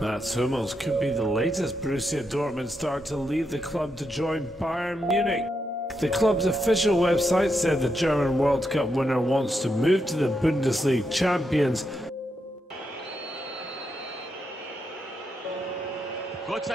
Mats Hummels could be the latest Borussia Dortmund star to leave the club to join Bayern Munich. The club's official website said the German World Cup winner wants to move to the Bundesliga champions. Kurz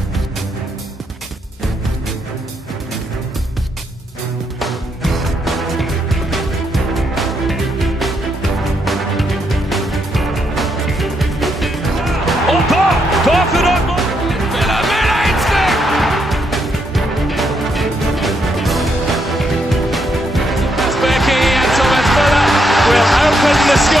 attention,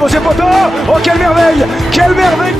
deuxième poteau. Oh, quelle merveille. Quelle merveille